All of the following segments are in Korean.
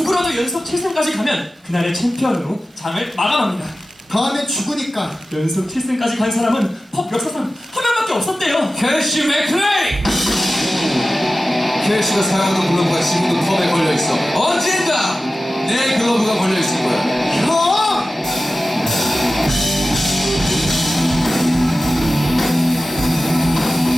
누구라도 연속 최승까지 가면 그날의 챔피언으로 장을 마감합니다. 다음에 죽으니까 연속 7승까지 간 사람은 펍 역사상 한 명밖에 없었대요. 캐시 맥클레이! 캐시가 사용하던 블로그가 지금도 펍에 걸려있어. 언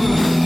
Thank you.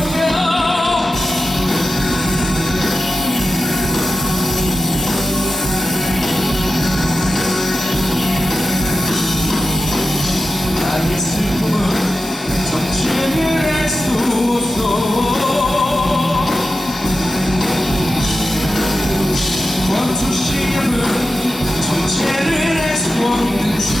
Thank you.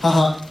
哈哈。